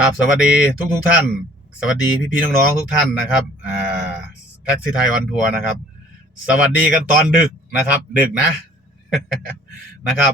ครับสวัสดีทุกทุกท่าน สวัสดีพี่ๆน้องๆทุกท่านนะครับอ่าแท็กซี่ไทยวันทัวร์นะครับ สวัสดีกันตอนดึกนะครับ ดึกนะนะครับ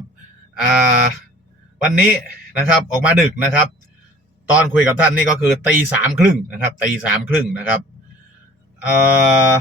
อ่าวันนี้นะครับออกมาดึกนะครับ ตอนคุยกับท่านนี่ก็คือตีสามครึ่งนะครับตีสามครึ่งนะครับอ่อ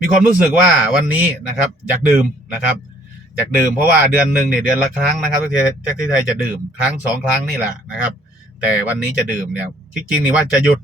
มีความรู้สึกว่าวันนี้นะครับอยากดื่มนะครับอยากดื่มเพราะว่าเดือนหนึ่งเนี่ยเดือนละครั้งนะครับที่แท็กซี่ไทยจะดื่มครั้งสองครั้งนี่แหละนะครับ แต่วันนี้จะดื่มเนี่ยจริงๆนี่ว่าจะหยุด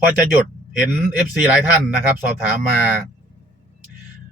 พอจะหยุดเห็นเอฟซีหลายท่านนะครับ สอบถามมา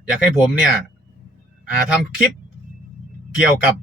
อยากให้ผมเนี่ย อ่าทำคลิปเกี่ยวกับ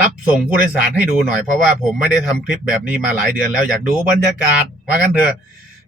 รับส่งผู้โดยสารให้ดูหน่อยเพราะว่าผมไม่ได้ทำคลิปแบบนี้มาหลายเดือนแล้ว อยากดูบรรยากาศว่างั้นเถอะ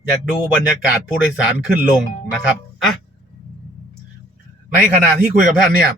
อยากดูบรรยากาศผู้โดยสารขึ้นลงนะครับอะในขณะที่คุยกับท่านเนี่ย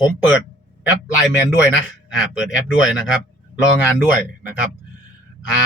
ผมเปิดแอปไลน์แมนด้วยนะ อ่า เปิดแอปด้วยนะครับ รองานด้วยนะครับ อ่า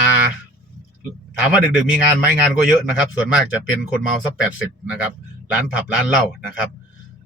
ถามว่าดึกๆมีงานไหมงานก็เยอะนะครับ ส่วนมากจะเป็นคนเมาสักแปดสิบนะครับร้านผับร้านเหล้านะครับ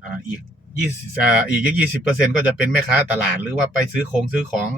อ่าอีกยี่สิบอ่อีกยี่สิบเปอร์เซ็นก็จะเป็นแม่ค้าตลาด หรือว่าไปซื้อของซื้อของ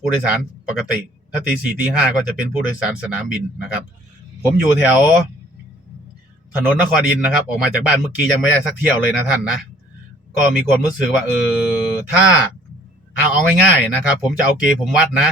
ผู้โดยสารปกติ ถ้าตีสี่ตีห้าก็จะเป็นผู้โดยสารสนามบินนะครับ ผมอยู่แถว ถนนนครดินนะครับ ออกมาจากบ้านเมื่อกี้ยังไม่ได้สักเที่ยวเลยนะท่านนะก็มีความรู้สึกว่า เออถ้าเอาเอาง่ายๆนะครับ ผมจะเอาเกณฑ์ผมวัดนะ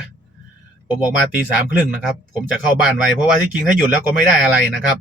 ผมออกมาตีสามครึ่งนะครับ ผมจะเข้าบ้านไวเพราะว่าที่จริงถ้าหยุดแล้วก็ไม่ได้อะไรนะครับ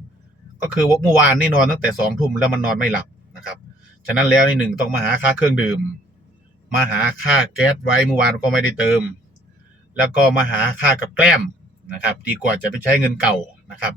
ก็คือเมื่อวานนี่นอนตั้งแต่สองทุ่มแล้วมันนอนไม่หลับนะครับ ฉะนั้นแล้วนี่หนึ่งต้องมาหาค่าเครื่องดื่ม มาหาค่าแก๊สไว้เมื่อวานก็ไม่ได้เติม แล้วก็มาหาค่ากับแกล้มนะครับ ดีกว่าจะไปใช้เงินเก่านะครับ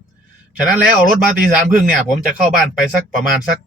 ฉะนั้นแล้วเอารถมาตีสามครึ่งเนี่ย ผมจะเข้าบ้านไปสักประมาณสัก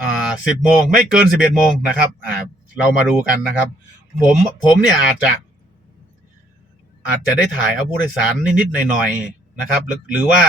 อ่าสิบโมงไม่เกินสิบเอ็ดโมงนะครับ อ่า เรามาดูกันนะครับ ผมผมเนี่ยอาจจะ อาจจะได้ถ่ายเอาผู้โดยสารนิดๆหน่อยๆนะครับ หรือว่า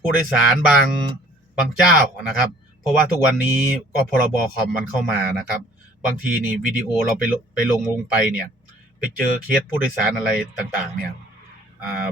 ผู้โดยสารบางบางเจ้านะครับ เพราะว่าทุกวันนี้ก็พรบคอมมันเข้ามานะครับ บางทีนี่วิดีโอเราไปไปลงลงไปเนี่ย ไปเจอเคสผู้โดยสารอะไรต่างๆ เนี่ย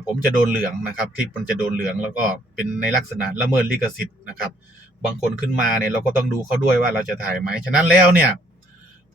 ผมจะโดนเหลืองนะครับคลิปมันจะโดนเหลืองแล้วก็เป็นในลักษณะละเมิดลิขสิทธิ์นะครับ บางคนขึ้นมาเนี่ยเราก็ต้องดูเขาด้วยว่าเราจะถ่ายไหมฉะนั้นแล้วเนี่ย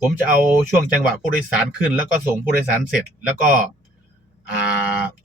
ผมจะเอาช่วงจังหวะผู้โดยสารขึ้น แล้วก็ส่งผู้โดยสารเสร็จ แล้วก็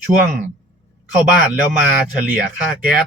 ช่วงเข้าบ้านแล้วมาเฉลี่ยค่าแก๊ส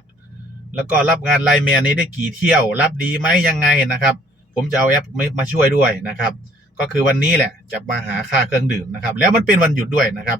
แล้วก็รับงานไลน์แมนนี้ได้กี่เที่ยว รับดีไหมยังไงนะครับ ผมจะเอาแอปมามาช่วยด้วยนะครับ ก็คือวันนี้แหละจะมาหาค่าเครื่องดื่มนะครับ แล้วมันเป็นวันหยุดด้วยนะครับ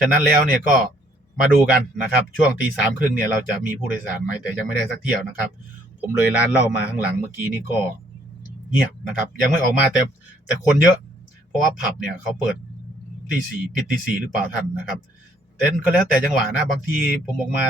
ฉะนั้นแล้วเนี่ยก็มาดูกันนะครับ ช่วงตีสามครึ่งเนี่ยเราจะมีผู้โดยสารไหมแต่ยังไม่ได้สักเที่ยวนะครับ ผมเลยร้านเหล้ามาข้างหลังเมื่อกี้นี่ก็เงียบนะครับ ยังไม่ออกมาแต่แต่คนเยอะ เพราะว่าผับเนี่ยเขาเปิดตีสี่ปิดตีสี่หรือเปล่าท่านนะครับ เต้นก็แล้วแต่จังหวะนะ บางทีผมออกมา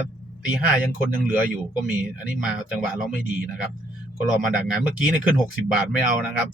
ตีห้ายังคนยังเหลืออยู่ก็มี อันนี้มาจังหวะเราไม่ดีนะครับ ก็รอมาดักงานเมื่อกี้นี่ขึ้นหกสิบาทไม่เอานะครับ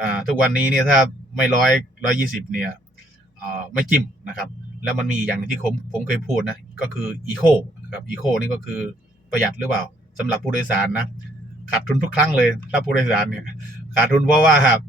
อ่าทุกวันนี้เนี่ยถ้าไม่ร้อยร้อยี่สิบเนี่ยอ่าไม่จิ้มนะครับ แล้วมันมีอย่างหนึ่งที่ผมผมเคยพูดนะ ก็คืออีโคนะครับอีโคนี่ก็คือประหยัดหรือเปล่าสำหรับผู้โดยสารนะขาดทุนทุกครั้งเลยถ้าผู้โดยสารเนี่ยขาดทุนเพราะว่าครับ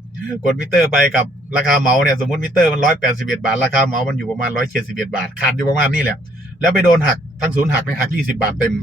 กดมิเตอร์ไปกับราคาเหมาเนี่ยสมมติมิเตอร์มันร้อยแปดสิบเอ็ดบาท ราคาเหมามันอยู่ประมาณร้อยเจ็ดสิบเอ็ดบาทขาดอยู่ประมาณนี้แหละ แล้วไปโดนหักทั้งศูนย์หักเนี่ยหักยี่สิบาทเต็ม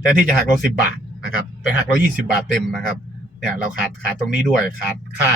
แทนที่จะหักเราสิบบาทนะครับไปหักเรายี่สิบาทเต็มนะครับเนี่ยเราขาดขาดตรงนี้ด้วยขาดค่า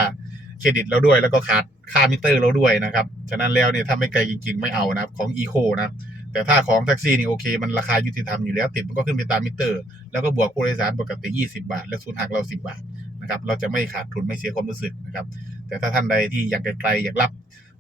เครดิตเราด้วยแล้วก็ขาดค่ามิเตอร์เราด้วยนะครับ ฉะนั้นแล้วเนี่ยถ้าไม่ไกลจริง ๆ ไม่เอานะของอีโคนะแต่ถ้าของแท็กซี่นี่โอเค มันราคายุติธรรมอยู่แล้วติดมันก็ขึ้นไปตามมิเตอร์ แล้วก็บวกผู้โดยสารปกติ 20 บาท แล้วศูนย์หักเรา 10 บาท นะครับ เราจะไม่ขาดทุนไม่เสียความรู้สึกนะครับ แต่ถ้าท่านใดที่อยากไกลๆอยากรับ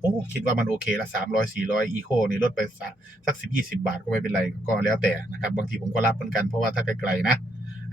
โอ้คิดว่ามันโอเคละ300 400อีโคนี่ลดไปสักสัก10 20บาทก็ไม่เป็นไรก็แล้วแต่นะครับ บางทีผมก็รับเหมือนกันเพราะว่าถ้าไกลๆนะ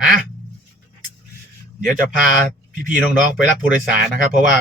อะเดี๋ยวจะพาพี่ๆน้องๆไปรับผู้โดยสารนะครับ เพราะว่า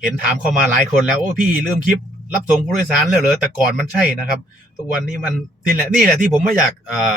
เห็นถามเข้ามาหลายคนแล้วโอ้พี่ลืมคลิปรับส่งผู้โดยสารแล้วเหรอแต่ก่อนมันใช่นะครับ ทุกวันนี้มันนี่แหละนี่แหละที่ผมไม่อยากเอ่อ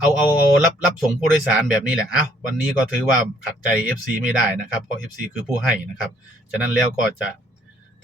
เอาเอาเอารับรับส่งผู้โดยสารแบบนี้แหละอ้าววันนี้ก็ถือว่าขัดใจ FC ไม่ได้นะครับ เพราะ FC คือผู้ให้นะครับ ฉะนั้นแล้วก็จะ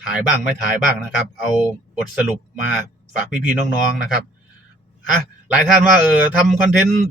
ถ่ายบ้างไม่ถ่ายบ้างนะครับ เอาบทสรุปมาฝากพี่ๆน้องๆนะครับอะหลายท่านว่าเออทำคอนเทนต์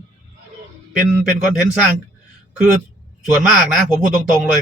เป็นเป็นคอนเทนต์สร้าง คือส่วนมากนะ ผมพูดตรงๆเลย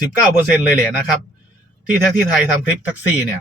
99%เลยแหละนะครับ ที่แท็กที่ไทยทำคลิปแท็กซี่เนี่ย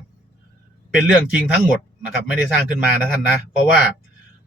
เป็นเรื่องจริงทั้งหมดนะครับ ไม่ได้สร้างขึ้นมานะท่านนะ เพราะว่า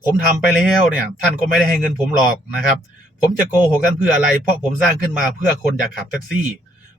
ผมทำไปแล้วเนี่ย ท่านก็ไม่ได้ให้เงินผมหรอกนะครับ ผมจะโกหกท่านเพื่ออะไร เพราะผมสร้างขึ้นมาเพื่อคนอยากขับแท็กซี่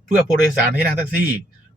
เพื่อผู้โดยสารที่นั่งแท็กซี่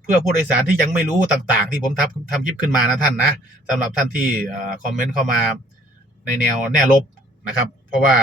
เพื่อผู้โดยสารที่ยังไม่รู้ต่าง ๆ ที่ผมทำทำคลิปขึ้นมานะท่านนะสำหรับท่านที่คอมเมนต์เข้ามาในแนวแน่ลบนะครับ เพราะว่า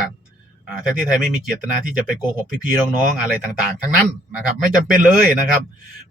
แท็กซี่ไทยไม่มีเจตนาที่จะไปโกหกพี่ๆน้องๆอะไรต่างๆ ทั้งนั้นนะครับ ไม่จำเป็นเลยนะครับ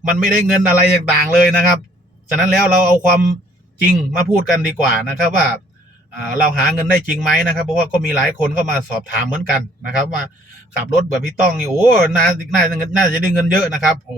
มันไม่ได้เงินอะไรต่างๆเลยนะครับ ฉะนั้นแล้วเราเอาความจริงมาพูดกันดีกว่านะครับว่า เราหาเงินได้จริงไหมนะครับ เพราะว่าก็มีหลายคนก็มาสอบถามเหมือนกันนะครับ ว่าขับรถแบบพี่ต้องนี่โอ้น่าน่าน่าจะได้เงินเยอะนะครับโอ้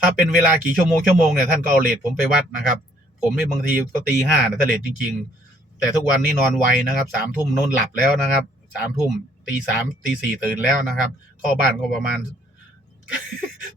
ถ้าเป็นเวลากี่ชั่วโมงชั่วโมงเนี่ยท่านก็เอาเลทผมไปวัดนะครับ ผมนี่บางทีก็ตีห้านะถ้าเลทจริง ๆ แต่ทุกวันนี้นอนไวนะครับสามทุ่มนอนหลับแล้วนะครับสามทุ่มตีสามตีสี่ตื่นแล้วนะครับเข้าบ้านก็ประมาณ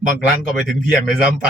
บางครั้งก็ไปถึงเที่ยงเลยซ้ำไป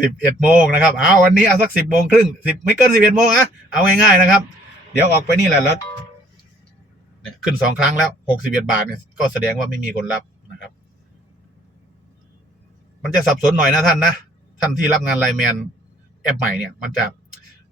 สิบเอ็ดโมงนะครับ เอาวันนี้เอาสักสิบโมงครึ่งสิบไม่เกินสิบเอ็ดโมงอะเอาง่ายๆนะครับ เดี๋ยวออกไปนี่แหละแล้วเนี่ยขึ้นสองครั้งแล้วหกสิบเอ็ดบาทเนี่ยก็แสดงว่าไม่มีคนรับนะครับ มันจะสับสนหน่อยนะท่านนะท่านที่รับงานไลแมนแอปใหม่เนี่ย มันจะ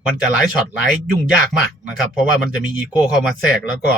มันจะหลายช็อตหลายยุ่งยากมากนะครับ เพราะว่ามันจะมีอีโก้เข้ามาแทรกแล้วก็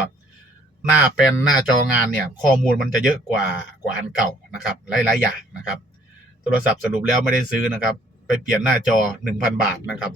หน้าแปลนหน้าจองานเนี่ย ข้อมูลมันจะเยอะกว่ากว่าอันเก่านะครับ หลายๆอย่างนะครับ โทรศัพท์สรุปแล้วไม่ได้ซื้อนะครับ ไปเปลี่ยนหน้าจอหนึ่งพันบาทนะครับ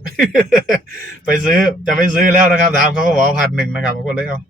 ไปซื้อจะไม่ซื้อแล้วนะครับถามเขาก็บอกพันหนึ่งนะครับก็เลยเอา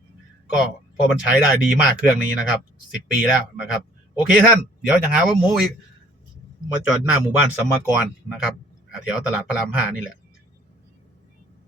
ก็พอมันใช้ได้ดีมากเครื่องนี้นะครับสิบปีแล้วนะครับ โอเคท่าน เดี๋ยวจะหาว่าโมอีก มาจอดหน้าหมู่บ้านสัมมากรนะครับแถวตลาดพระรามห้านี่แหละ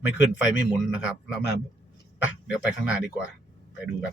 ไม่ขึ้นไฟไม่หมุนนะครับ เรามาไปเดี๋ยวไปข้างหน้าดีกว่า ไปดูกัน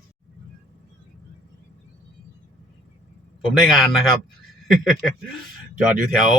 ผมได้งานนะครับ จอดอยู่แถว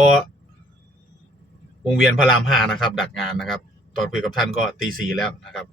วงเวียนพระรามห้านะครับ ดักงานนะครับ ตอนคุยกับท่านก็ตีสี่แล้วนะครับ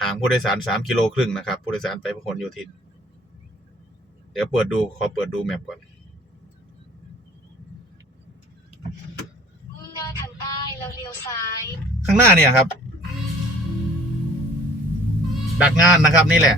ห่างผู้โดยสารสามกิโลครึ่งนะครับ ผู้โดยสารไปพหลโยธิน เดี๋ยวเปิดดูขอเปิดดูแมปก่อนมุ่งหน้าทางใต้แล้วเลี้ยวซ้าย ข้างหน้าเนี่ยครับ ดักงานนะครับนี่แหละ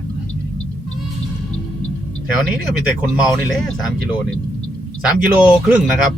แถวนี้เนี่ยมีแต่คนเมานี่แหละสามกิโลนี่สามกิโลครึ่งนะครับ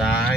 ซ้าย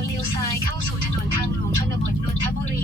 แล้วเลี้ยวซ้ายเข้าสู่ถนนทางหลวงชนบทนนทบุรี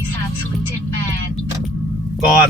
3078 ก่อน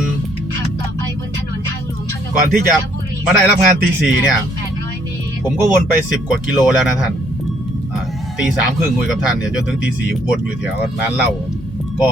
ขับต่อไปบนถนนทางหลวงชนบทก่อนที่จะนนทบุรีมาได้รับงานตีสี่เนี่ย800เมตรผมก็วนไปสิบกว่ากิโลแล้วนะท่านอ่าตีสามครึ่งคุยกับท่านเนี่ยจนถึงตีสี่วนอยู่แถวร้านเหล้าก็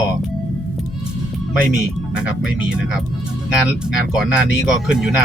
ไม่มีนะครับไม่มีนะครับ งานงานก่อนหน้านี้ก็ขึ้นอยู่หน้า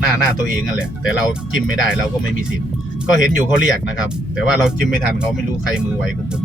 หน้าหน้าตัวเองนั่นแหละ แต่เราจิ้มไม่ได้เราก็ไม่มีสิทธิ์ก็เห็นอยู่เขาเรียกนะครับ แต่ว่าเราจิ้มไม่ทันเขาไม่รู้ใครมือไวกว่าผม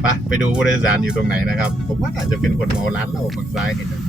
ไปไปดูผู้โดยสารอยู่ตรงไหนนะครับ ผมว่าอาจจะเป็นคนเมาร้านเหล้าฝั่งซ้ายนี่นะ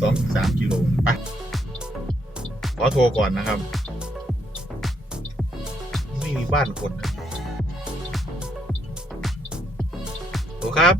สองสามกิโลไปขอโทรก่อนนะครับ ไม่มีบ้านคนนะโอ้ครับ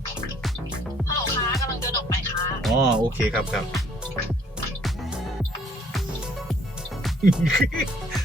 ฮัลโหลคะกำลังเดินออกไปค่ะอ๋อโอเคครับครับ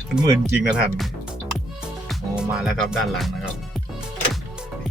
มันเหมือนจริงนะท่านโอ้มาแล้วครับด้านหลังนะครับ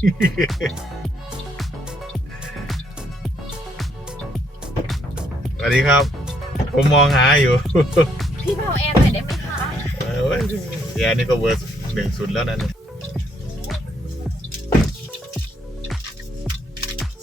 สวัสดีครับ ผมมองหาอยู่ พี่เบาแอร์หน่อยได้ไหมคะเออเว้ยแย่นี่ก็เวอร์หนึ่งศูนย์แล้วนะเนี่ย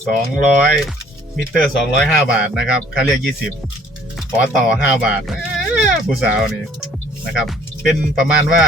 สองร้อยมิเตอร์สองร้อยห้าบาทนะครับค่าเรียกยี่สิบขอต่อห้าบาทแหมผู้สาวนี่นะครับ เป็นประมาณว่า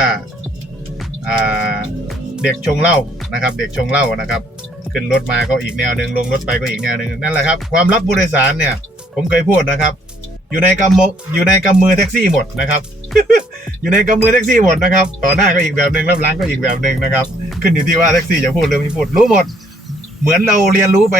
อ่าเด็กชงเหล้า นะครับ เด็กชงเหล้านะครับ ขึ้นรถมาก็อีกแนวหนึ่งลงรถไปก็อีกแนวหนึ่งนั่นแหละครับ ความลับผู้โดยสารเนี่ย ผมเคยพูดนะครับ อยู่ในกำมอยู่ในกำมือแท็กซี่หมดนะครับ อยู่ในกำมือแท็กซี่หมดนะครับ ต่อหน้าก็อีกแบบหนึ่งรับหลังก็อีกแบบหนึ่งนะครับ ขึ้นอยู่ที่ว่าแท็กซี่จะพูดหรือไม่พูดรู้หมด เหมือนเราเรียนรู้ไป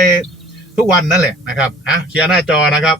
ทุกวันนั่นแหละนะครับอะเคลียร์หน้าจอนะครับ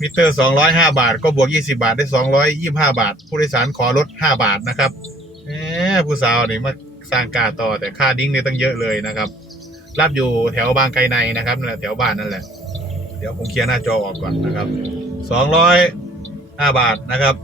มิเตอร์ 205 บาท ก็บวก 20 บาท ได้ 225 บาท ผู้โดยสารขอลด 5 บาทนะครับแหมผู้สาวนี่มา สร้างกาต่อแต่ค่าดิ้งเนี่ยตั้งเยอะเลยนะครับ รับอยู่แถวบางไกรในนะครับนั่นแหละแถวบ้านนั่นแหละ เดี๋ยวผมเคลียร์หน้าจอออกก่อนนะครับ205บาทนะครับ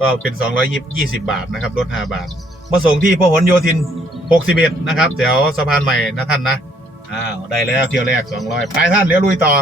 ก็เป็น220บาทนะครับลด5บาท มาส่งที่พหลโยธิน61นะครับแถวสะพานใหม่นะท่านนะอ้าวได้แล้วเที่ยวแรก200ไปท่านเดี๋ยวลุยต่อ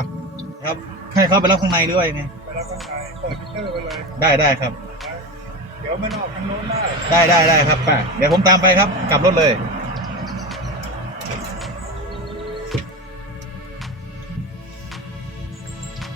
ครับให้เข้าไปรับข้างในด้วยไงไปรับข้างในเปิดมิเตอร์ไปเลยได้ได้ครับ เดี๋ยวมันออกทางโน้นได้ได้ได้ได้ครับป้าเดี๋ยวผมตามไปครับ กลับรถเลย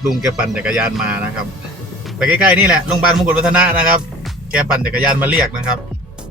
ลุงแกปั่นจักรยานมานะครับไปใกล้ๆนี่แหละโรงพยาบาลมงกุฎวัฒนะนะครับ แกปั่นจักรยานมาเรียกนะครับ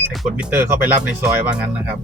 ให้กดมิเตอร์เข้าไปรับในซอยว่างั้นนะครับ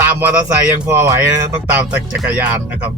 ตามมอเตอร์ไซค์ยังพอไหวนะต้องตามจักรยานนะครับ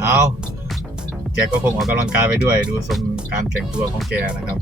เอาแกก็คงออกกำลังกายไปด้วย ดูทรงการแต่งตัวของแกนะครับ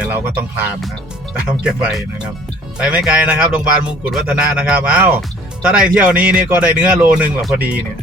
แต่เราก็ต้องผ่านนะตามแกไปนะครับ ไปไม่ไกลนะครับโรงพยาบาลมงกุฎวัฒนะนะครับเอ้าถ้าได้เที่ยวนี้นี่ก็ได้เนื้อโลนึงแหละพอดีเนี่ย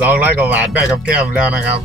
สองร้อยกว่าบาทได้กับแก้มแล้วนะครับ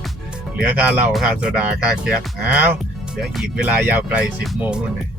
เหลือค่าเหล้าค่าโซดาค่าแก๊สอ้าวเหลืออีกเวลายาวไกลสิบโมงนู่นเลย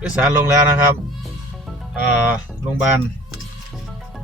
ด้วยสารลงแล้วนะครับโรงพยาบาล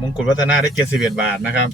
มงกุฎวัฒนาได้เจ็ดสิบเอ็ดบาทนะครับ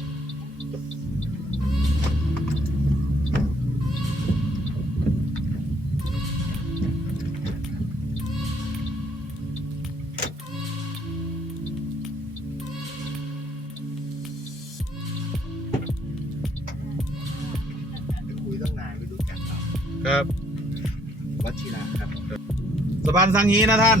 สะพานสังฮีนะท่าน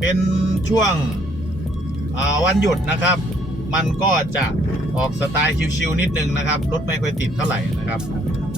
เป็นช่วงวันหยุดนะครับ มันก็จะออกสไตล์ชิวๆนิดนึงนะครับ รถไม่ค่อยติดเท่าไหร่นะครับ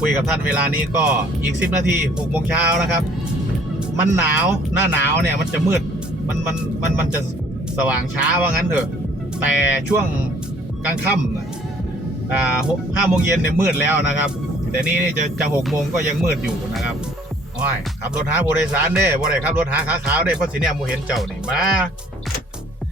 คุยกับท่านเวลานี้ก็อีก 10 นาที6โมงเช้านะครับ มันหนาวหน้าหนาวเนี่ยมันจะมืดมันมันมันมันจะสว่างช้าว่างั้นเถอะ แต่ช่วงกลางค่ำอ่าหกห้าโมงเย็นเนี่ยมืดแล้วนะครับ แต่นี่จะจะหกโมงก็ยังมืดอยู่นะครับ โอ้ยขับรถหาผู้โดยสารเด้บ่ได้ขับรถหาขาขาวเด้เพราะสิเนี่ยมูเห็นเจ้านี่มา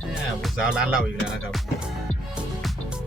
แหมผู้สาวร้านเราอีกแล้วนะครับ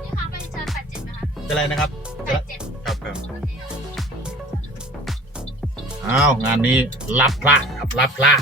นี่คะไปเชิญแปดเจ็ดนะคะเป็นไรนะครับแปดเจ็ดครับครับโอเคค่ะอ้าวงานนี้รับพระครับรับพระ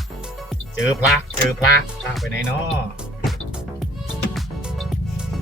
เจอพระเจอพระพระไปไหนเนาะ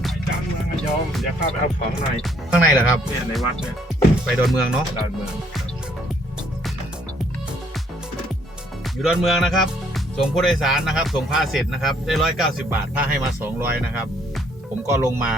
ไอ้จังนะโยมอย่าเข้าไปเอาของหน่อยข้างในเหรอครับเนี่ยในวัดเนี่ยไปดอนเมืองเนาะ ดอนเมือง อยู่ดอนเมืองนะครับ ส่งผู้โดยสารนะครับ ส่งผ้าเสร็จนะครับ ได้ร้อยเก้าสิบาทผ้าให้มาสองร้อยนะครับ ผมก็ลงมา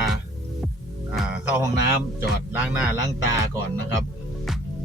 เข้าห้องน้ำจอดล้างหน้าล้างตาก่อนนะครับ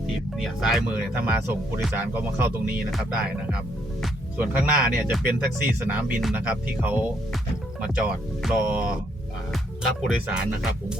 ที่เนี่ยซ้ายมือเนี่ยถ้ามาส่งผู้โดยสารก็มาเข้าตรงนี้นะครับได้นะครับ ส่วนข้างหน้าเนี่ยจะเป็นแท็กซี่สนามบินนะครับ ที่เขามาจอดรอรับผู้โดยสารนะครับผม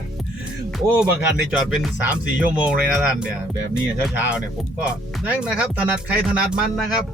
โอ้บางคันนี่จอดเป็น3ามสี่ชั่วโมงเลยนะท่านเนี่ยแบบนี้เช้าๆเนี่ยผมก็นั่งนะครับถนัดใครถนัดมันนะครับ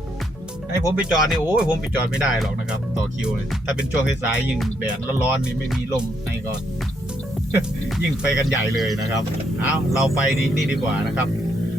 ให้ผมไปจอดนี่โอ้ยผมไปจอดไม่ได้หรอกนะครับ ต่อคิวเลยถ้าเป็นช่วงสายๆยิ่งแดดร้อนๆนี่ไม่มีลมในก็ยิ่งไปกันใหญ่เลยนะครับเอาเราไปดีนี่ดีกว่านะครับ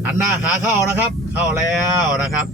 หันหน้าขาเข้านะครับ เข้าแล้วนะครับ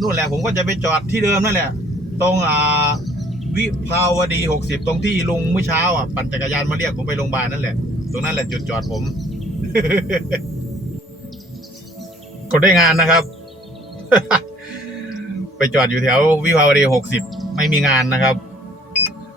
นู่นแหละผมก็จะไปจอดที่เดิมนั่นแหละ ตรงอ่าวิภาวดีหกสิบตรงที่ลุงเมื่อเช้าอะปั่นจักรยานมาเรียกผมไปโรงพยาบาลนั่นแหละ ตรงนั้นแหละจุดจอดผม กดได้งานนะครับ ไปจอดอยู่แถววิภาวดีหกสิบไม่มีงานนะครับ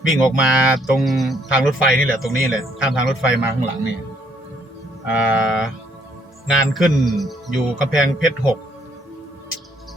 วิ่งออกมาตรงทางรถไฟนี่แหละตรงนี้แหละข้ามทางรถไฟมาข้างหลังนี่งานขึ้นอยู่กำแพงเพชรหก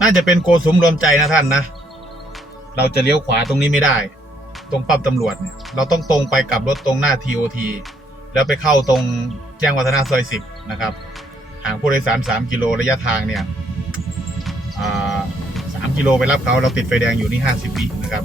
น่าจะเป็นโกสุมรวมใจนะท่านนะ เราจะเลี้ยวขวาตรงนี้ไม่ได้ ตรงปั๊มตำรวจเนี่ย เราต้องตรงไปกลับรถตรงหน้า TOT แล้วไปเข้าตรงแจ้งวัฒนาซอยสิบนะครับ ห่างผู้โดยสารสามกิโลระยะทางเนี่ย กิโลไปรับเขาเราติดไฟแดงอยู่นี่ห้าสิบวินะครับ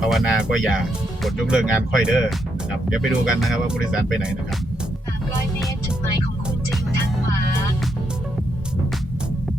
ภาวนาก็อย่ากดยกเลิกงานค่อยเด้อนะครับเดี๋ยวไปดูกันนะครับว่าผู้โดยสารไปไหนนะครับสามร้อยเมตรจุดหมายของคุณจะอยู่ทางขวา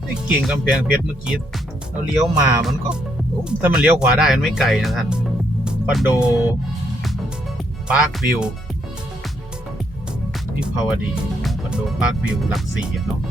ไอ้เก่งกำแพงเพชรเมื่อกี้เราเลี้ยวมามันก็โอ้ถ้ามันเลี้ยวขวาได้มันไม่ไกลนะท่านคอนโดพาร์ควิววิภาวดีคอนโดพาร์ควิวหลักสี่อะเนาะ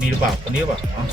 ตัวนี้หรือเปล่าตัวนี้หรือเปล่าอ๋อ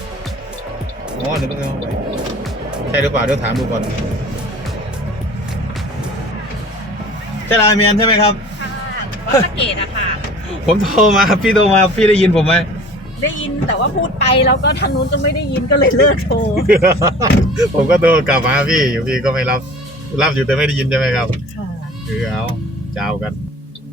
อ๋อเดี๋ยวต้องไปใช่หรือเปล่าเดี๋ยวถามดูก่อนใช่ไลน์แมนใช่ไหมครับ ค่ะวัดสะเกตอะค่ะ ผมโทรมาพี่โทรมาพี่ได้ยินผมไหมได้ยินแต่ว่าพูดไปแล้วก็ทางนู้นก็ไม่ได้ยินก็เลยเลิกโทร ผมก็โทรกลับมาพี่อยู่พี่ก็ไม่รับ รับอยู่แต่ไม่ได้ยินใช่ไหมครับค่ะคือเอาเจ้ากัน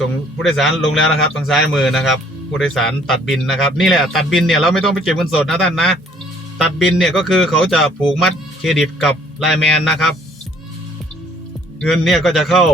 ส่งผู้โดยสารลงแล้วนะครับทางซ้ายมือนะครับ ผู้โดยสารตัดบินนะครับ นี่แหละตัดบินเนี่ยเราไม่ต้องไปเก็บเงินสดนะท่านนะ ตัดบินเนี่ยก็คือเขาจะผูกมัดเครดิตกับไลน์แมนนะครับ เงินเนี่ยก็จะเข้า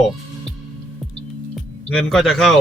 เงินก็จะเข้า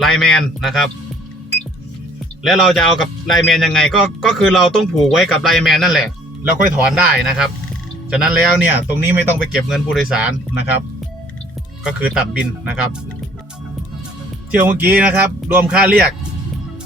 ไลน์แมนนะครับ แล้วเราจะเอากับไลน์แมนยังไงก็ก็คือเราต้องผูกไว้กับไลน์แมนนั่นแหละแล้วค่อยถอนได้นะครับฉะนั้นแล้วเนี่ยตรงนี้ไม่ต้องไปเก็บเงินผู้โดยสารนะครับ ก็คือตัดบินนะครับ เที่ยวเมื่อกี้นะครับ รวมค่าเรียก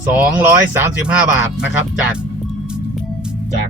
235 บาทนะครับ จากจาก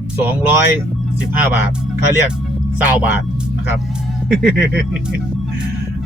215 บาท ค่าเรียก20บาทนะครับ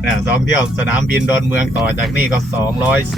เนี่ยสองเที่ยวสนามบินดอนเมืองต่อจากนี่ก็200 400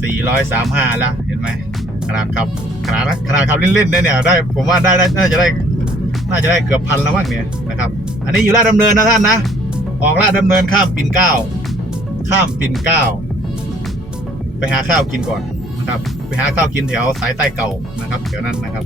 435แล้วเห็นไหมขนาดขับขนาดขนาดขับเล่นๆเนี่ยได้ผมว่าได้ได้น่าจะได้ น่าจะได้เกือบพันแล้วมั้งเนี่ยนะครับ อันนี้อยู่ลาดดำเนินนะท่านนะ ออกลาดดำเนินข้ามปิ่นเก้า ข้ามปิ่นเก้า ไปหาข้าวกินก่อนนะครับ ไปหาข้าวกินแถวสายใต้เก่านะครับแถวนั้นนะครับ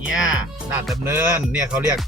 เนี่ยลาดดำเนินเนี่ยเขาเรียก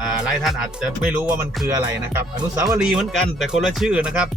อ่าหลายท่านอาจจะไม่รู้ว่ามันคืออะไรนะครับ อนุสาวรีย์เหมือนกันแต่คนละชื่อนะครับ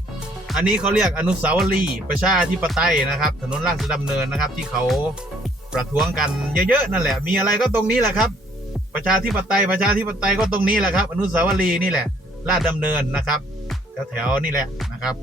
อันนี้เขาเรียกอนุสาวรีย์ประชาธิปไตยนะครับ ถนนราชดำเนินนะครับ ที่เขาประท้วงกันเยอะๆนั่นแหละ มีอะไรก็ตรงนี้แหละครับ ประชาธิปไตยประชาธิปไตยก็ตรงนี้แหละครับ อนุสาวรีย์นี่แหละลาดดำเนินนะครับแถวๆนี่แหละนะครับ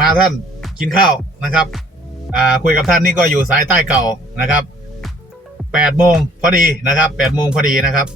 มาท่านกินข้าวนะครับอ่าคุยกับท่านนี่ก็อยู่สายใต้เก่านะครับแปดโมงพอดีนะครับแปดโมงพอดีนะครับ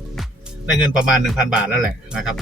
ได้เงินประมาณหนึ่งพันบาทแล้วแหละนะครับ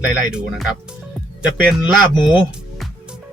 ไล่ๆดูนะครับ จะเป็นลาบหมู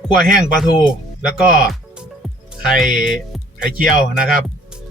ขั่วแห้งปลาทู แล้วก็ไข่ไข่เจียวนะครับ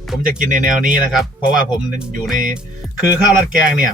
ผมจะกินในแนวนี้นะครับ เพราะว่าผมอยู่ในคือข้าวราดแกงเนี่ย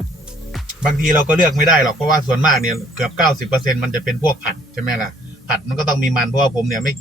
บางทีเราก็เลือกไม่ได้หรอกเพราะว่าส่วนมากเนี่ยเกือบเก้าสิบเปอร์เซ็นมันจะเป็นพวกผัดใช่ไหมล่ะ ผัดมันก็ต้องมีมันเพราะว่าผมเนี่ยไม่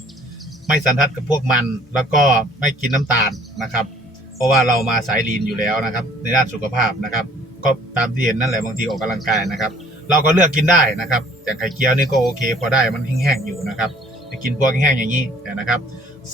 ไม่สันทัดกับพวกมัน แล้วก็ไม่กินน้ำตาลนะครับ เพราะว่าเรามาสายลีนอยู่แล้วนะครับ ในด้านสุขภาพนะครับ ก็ตามที่เห็นนั่นแหละบางทีออกกำลังกายนะครับ เราก็เลือกกินได้นะครับอย่างไข่เจียวนี่ก็โอเค พอได้มันแห้งๆอยู่นะครับจะกินพวกแห้งๆอย่างนี้เนี่ยนะครับ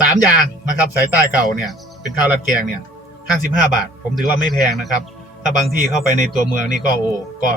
สามอย่างนะครับ สายใต้เก่าเนี่ยเป็นข้าวราดแกงเนี่ยห้าสิบห้าบาท ผมถือว่าไม่แพงนะครับ ถ้าบางที่เข้าไปในตัวเมืองนี่ก็โอ้ก็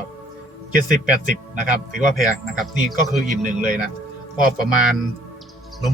เจ็ดสิบแปดสิบนะครับถือว่าแพงนะครับ นี่ก็คืออิ่มหนึ่งเลยนะ ก็ประมาณ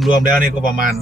รวมๆแล้วนี่ก็ประมาณ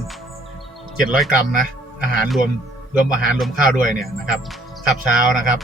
เจ็ดร้อยกรัมนะ อาหารรวมรวมอาหารรวมข้าวด้วยเนี่ยนะครับคาบเช้านะครับ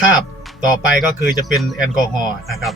คาบต่อไปก็คือจะเป็นแอลกอฮอล์นะครับ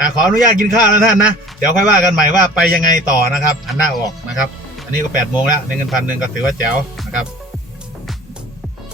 อขออนุญาตกินข้าวนะท่านนะ เดี๋ยวค่อยว่ากันใหม่ว่าไปยังไงต่อนะครับหันหน้าออกนะครับ อันนี้ก็แปดโมงแล้วในเงินพันหนึ่งก็ถือว่าแจ๋วนะครับ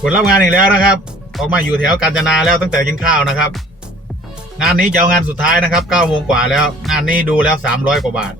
ผลรับงานอีกแล้วนะครับ ออกมาอยู่แถวกาญจนาแล้วตั้งแต่กินข้าวนะครับ งานนี้จะเอางานสุดท้ายนะครับเก้าโมงกว่าแล้ว งานนี้ดูแล้วสามร้อยกว่าบาท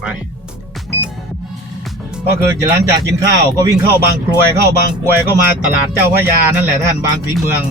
ไป ก็คือหลังจากกินข้าว ก็วิ่งเข้าบางกรวย เข้าบางกรวยก็มาตลาดเจ้าพระยานั่นแหละท่านบางสีเมือง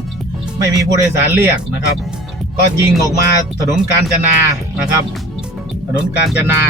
ไม่มีผู้โดยสารเรียกนะครับ ก็ยิงออกมาถนนกาญจนานะครับ ถนนกาญจนา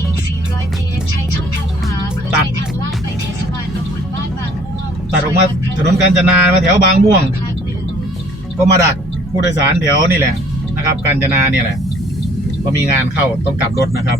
อีก400เมตรใช้ช่องทางขวาเพื่อตัใช้ดทางลาดไปเทศบาลตำบลบ้านบางม่วงตัดออกมาถนนกาญจนามาแถวบางม่วงครั้งหนึ่งก็มาดักผู้โดยสารแถวนี่แหละนะครับ กาญจนาเนี่ยแหละ ก็มีงานเข้าต้องกลับรถนะครับ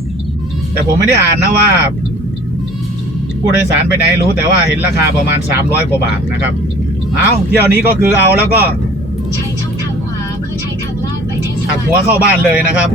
แต่ผมไม่ได้อ่านนะว่า ผู้โดยสารไปไหนรู้ แต่ว่าเห็นราคาประมาณ 300 กว่าบาทนะครับ เอาเที่ยวนี้ก็คือเอาแล้วก็ใช้ช่องทางขวาเพื่อใช้ทางลาดไปเทศบาลหักหัวเข้าบ้านเลยนะครับ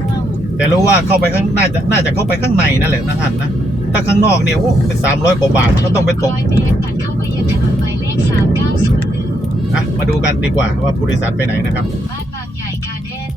แต่รู้ว่าเข้าไปข้างน่าจะน่าจะเข้าไปข้างในนั่นแหละนะท่านนะถ้าข้างนอกเนี่ยโอ้เป็นสามร้อยกว่าบาทก็ต้องไปตกร้อยเมตรตัดเข้าไปยังถนนหมายเลข3901นะมาดูกันดีกว่าว่าผู้โดยสารไปไหนนะครับ บ้านบางใหญ่การเด้น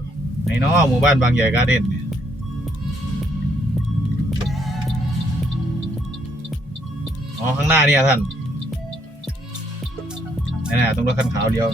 ในน้อหมู่บ้านบางใหญ่การ์เด้น อ๋อข้างหน้าเนี่ยท่านนี่นะตรงรถคันขาวเดียว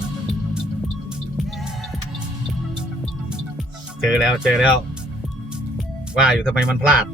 เจอแล้วเจอแล้ว ว่าอยู่ทำไมมันพลาด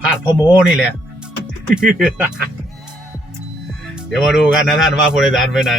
พลาดพอโมนี่แหละ เดี๋ยวมาดูกันนะท่านว่าผู้โดยสารไปไหน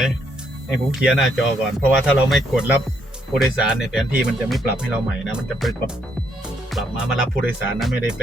ให้ผมเคลียร์หน้าจอก่อน เพราะว่าถ้าเราไม่กดรับผู้โดยสารในแผนที่มันจะไม่ปรับให้เราใหม่นะ มันจะไปปรับปรับมามารับผู้โดยสารนะไม่ได้ไป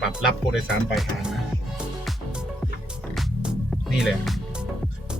ปรับรับผู้โดยสารปลายทางนะ นี่แหละ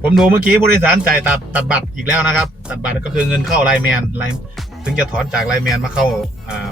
ผมดูเมื่อกี้ผู้โดยสารจ่ายตัดตัดบัตรอีกแล้วนะครับ ตัดบัตรก็คือเงินเข้าไลน์แมนไลน์ถึงจะถอนจากไลน์แมนมาเข้าอ่า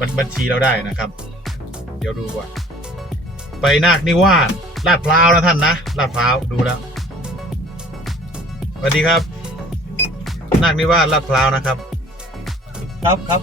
บัญบัญชีเราได้นะครับ เดี๋ยวดูก่อนไปนาคนิวาสลาดพร้าวนะท่านนะลาดพร้าวดูแล้วสวัสดีครับ นาคนิวาสลาดพร้าวนะครับ ครับครับ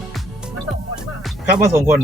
มาส่งคนหรือเปล่าครับมาส่งคน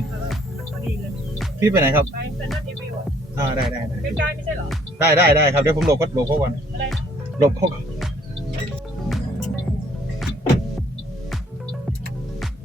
พอดีเลยพี่ไปไหนครับไปเซ็นทรัลรีวิวอะอ่าได้ได้ได้ใกล้ๆไม่ใช่เหรอ ได้ได้ได้ครับเดี๋ยวผมหลบก็หลบเข้าก่อนหลบเข้าก่อน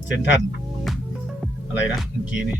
เซนทันอะไรนะเมื่อกี้นี่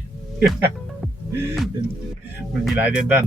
มันมีหลายเซนทัน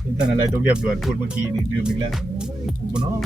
เซนทันอะไรต้องเรียบด่วนพูดเมื่อกี้นี่ลืมอีกแล้วโอ้ยผมก็เนาะ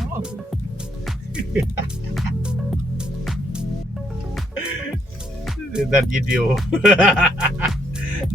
ดันยินดิว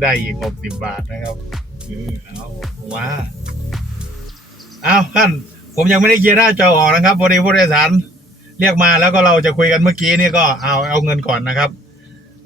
ได้อีกหกสิบบาทนะครับ เออเอาว่า เอาท่านผมยังไม่ได้เคลียร์หน้าจอออกนะครับบริผู้โดยสารเรียกมาแล้วก็เราจะคุยกันเมื่อกี้นี่ก็เอาเอาเงินก่อนนะครับ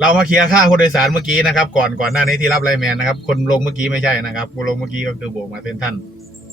เรามาเคลียร์ค่าผู้โดยสารเมื่อกี้นะครับ ก่อนก่อนหน้านี้ที่รับไลน์แมนนะครับ คนลงเมื่อกี้ไม่ใช่นะครับคนลงเมื่อกี้ก็คือโบกมาเส้นท่าน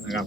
นะครับ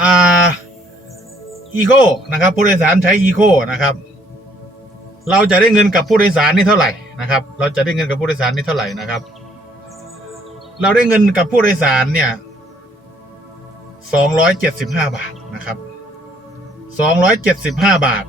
อ่าอีโก้นะครับผู้โดยสารใช้อีโก้นะครับเราจะได้เงินกับผู้โดยสารนี่เท่าไหร่นะครับ เราจะได้เงินกับผู้โดยสารนี่เท่าไหร่นะครับ เราได้เงินกับผู้โดยสารเนี่ยสองร้อยเจ็ดสิบห้าบาทนะครับสองร้อยเจ็ดสิบห้าบาท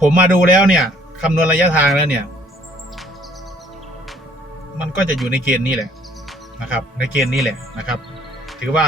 ผมมาดูแล้วเนี่ยคำนวณระยะทางแล้วเนี่ย มันก็จะอยู่ในเกณฑ์นี้แหละนะครับ ในเกณฑ์นี้แหละนะครับ ถือว่า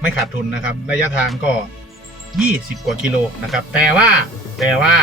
ไม่ขาดทุนนะครับ ระยะทางก็20กว่ากิโลนะครับ แต่ว่าแต่ว่า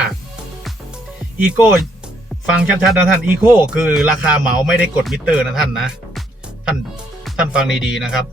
อีโก้ ฟังชัดๆนะท่านอีโก้คือราคาเหมาไม่ได้กดมิเตอร์นะท่านนะ ท่านท่านฟังดีๆนะครับ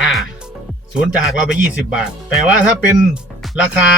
อ่าศูนย์จะหักเราไป 20 บาท แต่ว่าถ้าเป็นราคา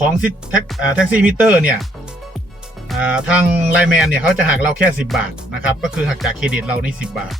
ของซิแท็กอ่าแท็กซี่มิเตอร์เนี่ยอ่าทางไลแมนเนี่ยเขาจะหักเราแค่ 10 บาทนะครับ ก็คือหักจากเครดิตเรานี่10 บาท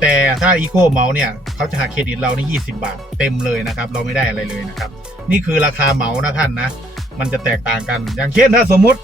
แต่ถ้าอีโคเมาเนี่ยเขาจะหักเครดิตเรานี่20 บาท เต็มเลยนะครับ เราไม่ได้อะไรเลยนะครับ นี่คือราคาเหมานะท่านนะ มันจะแตกต่างกัน อย่างเช่นถ้าสมมุติ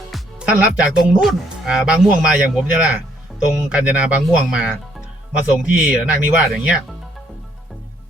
ท่านรับจากตรงนู้นบางม่วงมาอย่างผมใช่ไหมตรงกาญจนาบางม่วงมา มาส่งที่นาคนิวาสอย่างเงี้ย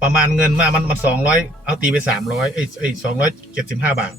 ประมาณเงินมามันมันสองร้อยเอาตีไปสามร้อยเอ้ยเอ้สองร้อยเจ็ดสิบห้าบาท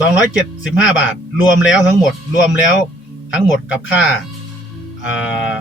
สองร้อยเจ็ดสิบห้าบาท รวมแล้วทั้งหมด รวมแล้วทั้งหมดกับค่าอ่า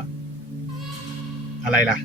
อะไรล่ะ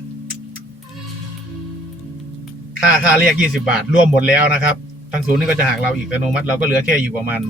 ค่าค่าเรียกยี่สิบาท รวมหมดแล้วนะครับ ทางศูนย์นี่ก็จะหักเราอีกอัตโนมัติเราก็เหลือแค่อยู่ประมาณ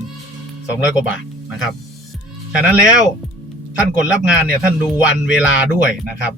สองร้อยกว่าบาทนะครับ ฉะนั้นแล้วท่านกดรับงานเนี่ยท่านดูวันเวลาด้วยนะครับ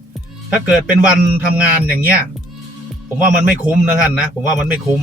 ถ้าเกิดเป็นวันทำงานอย่างเงี้ยผมว่ามันไม่คุ้มนะท่านนะผมว่ามันไม่คุ้ม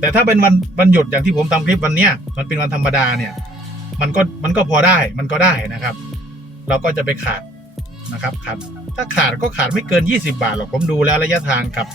แต่ถ้าเป็นวันวันหยุดอย่างที่ผมทำคลิปวันเนี้ยมันเป็นวันธรรมดาเนี่ย มันก็มันก็พอได้มันก็ได้นะครับ เราก็จะไปขาดนะครับขาดถ้าขาดก็ขาดไม่เกิน 20 บาทหรอกผมดูแล้วระยะทางกับ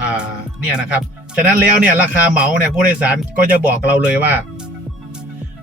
อ่าเนี่ยนะครับ ฉะนั้นแล้วเนี่ยราคาเหมาเนี่ยผู้โดยสารก็จะบอกเราเลยว่า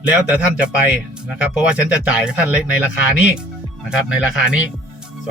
แล้วแต่ท่านจะไปนะครับ เพราะว่าฉันจะจ่ายท่านในราคานี้นะครับ ในราคานี้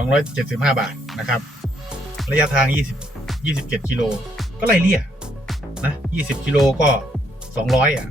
275 บาทนะครับ ระยะทาง 20 27กิโลก็ไล่เลี่ยนะ20กิโลก็ 200 อะ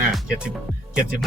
อ่า70 75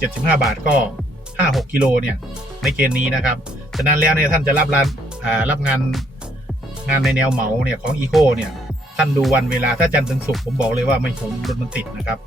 75 บาทก็ 5 6กิโลเนี่ย ในเกณฑ์นี้นะครับฉะนั้นแล้วเนี่ยท่านจะรับร้านรับงานงานในแนวเหมาเนี่ยของอีโคเนี่ย ท่านดูวันเวลาถ้าจันทร์ถึงศุกร์ผมบอกเลยว่าไม่คุ้มรถมันติดนะครับ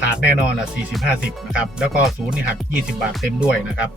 ขาดแน่นอนละ40 50นะครับแล้วก็ศูนย์นี่หัก 20 บาทเต็มด้วยนะครับ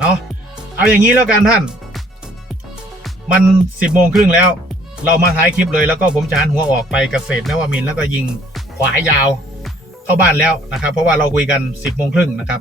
เนาะเอาอย่างนี้แล้วกันท่าน มัน 10โมงครึ่งแล้ว เรามาท้ายคลิปเลยแล้วก็ผมจะหันหัวออกไปเกษตรนวมินแล้วก็ยิงขวายาวเข้าบ้านแล้วนะครับ เพราะว่าเราคุยกัน 10โมงครึ่งนะครับ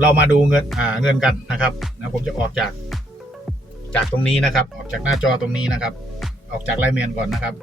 เรามาดูเงินอ่าเงินกันนะครับนะผมจะออกจากจากตรงนี้นะครับ ออกจากหน้าจอตรงนี้นะครับ ออกจากไลน์แมนก่อนนะครับ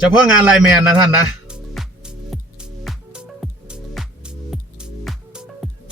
เฉพาะงานไลแมนนะท่านนะ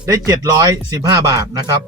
ได้เจ็ดร้อยสิบห้าบาทนะครับ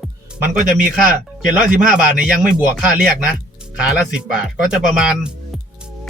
มันก็จะมีค่าเจ็ดร้อยสิบห้าบาทเนี่ยยังไม่บวกค่าเรียกนะ ขาละสิบบาทก็จะประมาณ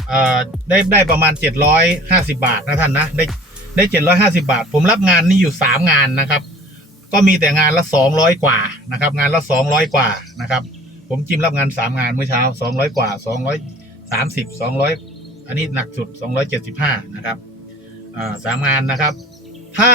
เอ่อได้ได้ประมาณเจ็ดร้อยห้าสิบาทนะท่านนะ ได้ได้เจ็ดร้อยห้าสิบาท ผมรับงานนี้อยู่สามงานนะครับ ก็มีแต่งานละสองร้อยกว่านะครับ งานละสองร้อยกว่านะครับ ผมจิ้มรับงานสามงานเมื่อเช้าสองร้อยกว่าสองร้ อันนี้หนักสุดสองร้อยเจ็ดสิบห้านะครับสามงานนะครับ ถ้า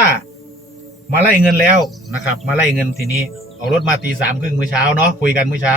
มาไล่เงินแล้วนะครับ มาไล่เงินทีนี้เอารถมาตีสามครึ่งมื้อเช้าเนาะคุยกันมื้อเช้า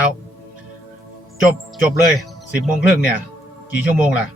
จบจบเลยสิบโมงครึ่งเนี่ย กี่ชั่วโมงล่ะ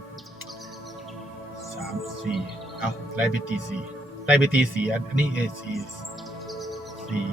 สามสี่เอาไล่ไปตีสี่ไล่ไปตีสี่อันนี้เอสี่สี่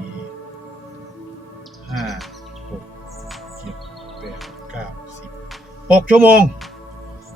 ห้าหกเจ็ดแปดเก้าสิบหกชั่วโมง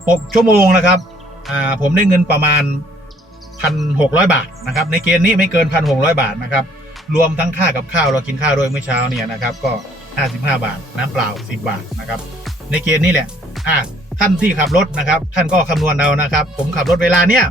6 ชั่วโมงนะครับอ่าผมได้เงินประมาณ 1,600 บาทนะครับ ในเกณฑ์นี้ไม่เกิน 1,600 บาทนะครับ รวมทั้งค่ากับข้าวเรากินข้าวด้วยเมื่อเช้าเนี่ยนะครับ ก็ 55 บาท น้ำเปล่า 10 บาทนะครับ ในเกณฑ์นี้แหละอ่าท่านที่ขับรถนะครับ ท่านก็คำนวณเอานะครับ ผมขับรถเวลาเนี้ย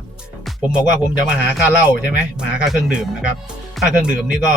ผมบอกว่าผมจะมาหาค่าเหล้าใช่ไหมมาหาค่าเครื่องดื่มนะครับ ค่าเครื่องดื่มนี่ก็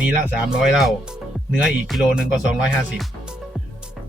มีละ 300เหล้าเนื้ออีกกิโลนึงก็ 250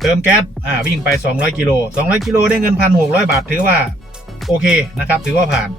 เติมแก๊สอ่าวิ่งไป 200 กิโล 200 กิโลได้เงินพันหกบาท ถือว่าโอเคนะครับ ถือว่าผ่าน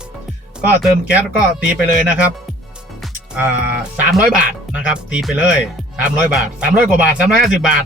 ก็เติมแก๊สก็ตีไปเลยนะครับอ่าสามร้อยบาทนะครับ ตีไปเลยสามร้อยบาทสามร้อยกว่าบาทสามร้อยห้าสิบาท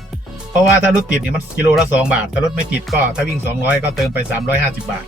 เพราะว่าถ้ารถติดเนี่ยมันกิโลละสองบาท ถ้ารถไม่ติดก็ถ้าวิ่งสองร้อยก็เติมไปสามร้อยห้าสิบาท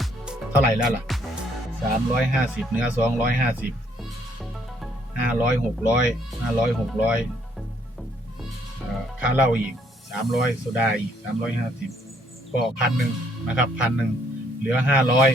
เท่าไหร่แล้วล่ะสามร้อยห้าสิบเนื้อสองร้อยห้าสิบห้าร้อยหกร้อยห้าร้อยหกร้อยค่าเหล้าอีก สามร้อยโซดาอีกสามร้อยห้าสิบก็พันหนึ่งนะครับพันหนึ่งเหลือห้าร้อย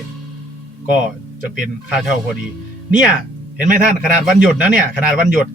ก็จะเป็นค่าเช่าพอดี เนี่ย เห็นไหมท่านขนาดวันหยุดนะเนี่ยขนาดวันหยุด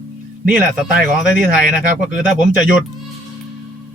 นี่แหละสไตล์ของประเทศไทยนะครับ ก็คือถ้าผมจะหยุด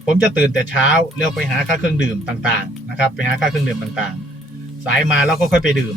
ผมจะตื่นแต่เช้าเร็วไปหาค่าเครื่องดื่มต่างๆนะครับ ไปหาค่าเครื่องดื่มต่างๆ สายมาแล้วก็ค่อยไปดื่ม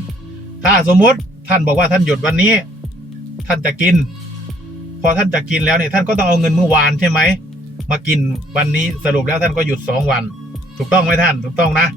ถ้าสมมติท่านบอกว่าท่านหยุดวันนี้ ท่านจะกิน พอท่านจะกินแล้วเนี่ยท่านก็ต้องเอาเงินเมื่อวานใช่ไหม มากินวันนี้สรุปแล้วท่านก็หยุดสองวัน ถูกต้องไหมท่านถูกต้องนะ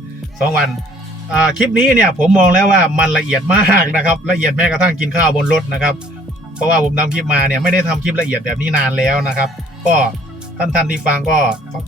สองวันคลิปนี้เนี่ยผมมองแล้วว่ามันละเอียดมากนะครับ ละเอียดแม้กระทั่งกินข้าวบนรถนะครับ เพราะว่าผมทำคลิปมาเนี่ยไม่ได้ทำคลิปละเอียดแบบนี้นานแล้วนะครับ ก็ท่านท่านที่ฟังก็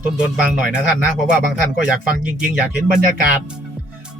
ทนทนฟังหน่อยนะท่านนะเพราะว่าบางท่านก็อยากฟังจริง ๆ อยากเห็นบรรยากาศ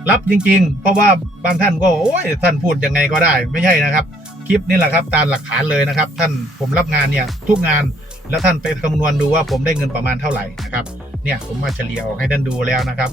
รับจริง ๆ เพราะว่าบางท่านก็โอ้ยท่านพูดยังไงก็ได้ ไม่ใช่นะครับ คลิปนี่แหละครับตามหลักฐานเลยนะครับ ท่านผมรับงานเนี่ยทุกงาน แล้วท่านไปคำนวณดูว่าผมได้เงินประมาณเท่าไหร่นะครับเนี่ยผมมาเฉลี่ยออกให้ท่านดูแล้วนะครับ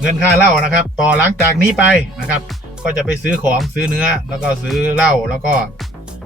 เงินค่าเหล้านะครับ ต่อหลังจากนี้ไปนะครับ ก็จะไปซื้อของซื้อเนื้อ แล้วก็ซื้อเหล้าแล้วก็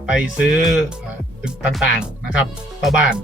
ไปซื้อต่างๆนะครับเข้าบ้าน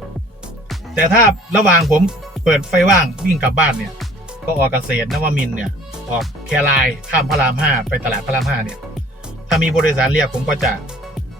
แต่ถ้าระหว่างผมเปิดไฟว่างวิ่งกลับบ้านเนี่ย ก็ออกเกษตรนวมินเนี่ยออกแครายข้ามพระรามห้าไปตลาดพระรามห้าเนี่ย ถ้ามีผู้โดยสารเรียกผมก็จะ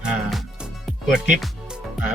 อ่าเปิดคลิป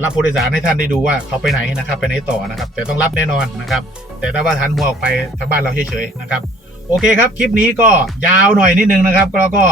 รับผู้โดยสารให้ท่านได้ดูว่าเขาไปไหนนะครับไปไหนต่อนะครับ แต่ต้องรับแน่นอนนะครับ แต่ถ้าว่าทันมัวออกไปทางบ้านเราเฉยๆนะครับ โอเคครับ คลิปนี้ก็ยาวหน่อยนิดนึงนะครับแล้วก็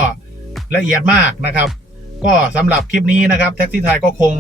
ละเอียดมากนะครับ ก็สำหรับคลิปนี้นะครับแท็กซี่ไทยก็คง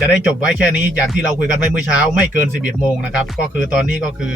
จะได้จบไว้แค่นี้อย่างที่เราคุยกันไว้เมื่อเช้าไม่เกิน 11โมงนะครับ ก็คือตอนนี้ก็คือ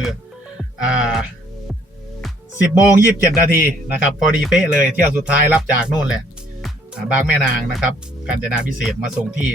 อ่า10โมง27 นาทีนะครับ พอดีเป๊ะเลยเที่ยวสุดท้ายรับจากโน่นแหละบางแม่นางนะครับ กาญจนาพิเศษมาส่งที่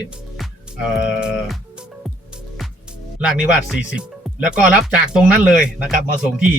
ลากนิวาส40 แล้วก็รับจากตรงนั้นเลยนะครับ มาส่งที่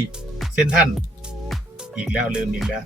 เซนทันอีกแล้วลืมอีกแล้ว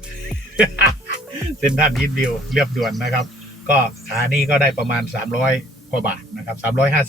เซนทันยินดิวเรียบด่วนนะครับ ก็ขานี้ก็ได้ประมาณ 300กว่าบาทนะครับ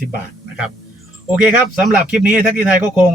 350 บาทนะครับ โอเคครับสำหรับคลิปนี้ทักทีไทยก็คง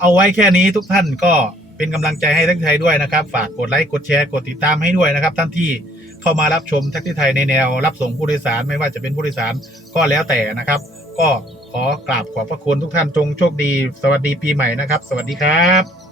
เอาไว้แค่นี้ทุกท่านก็เป็นกำลังใจให้ทักทีไทยด้วยนะครับ ฝากกดไลค์กดแชร์กดติดตามให้ด้วยนะครับท่านที่ เข้ามารับชมแท็กที่ไทยในแนวรับส่งผู้โดยสารไม่ว่าจะเป็นผู้โดยสารก็แล้วแต่นะครับ ก็ขอกราบขอบพระคุณทุกท่านจงโชคดี สวัสดีปีใหม่นะครับ สวัสดีครับ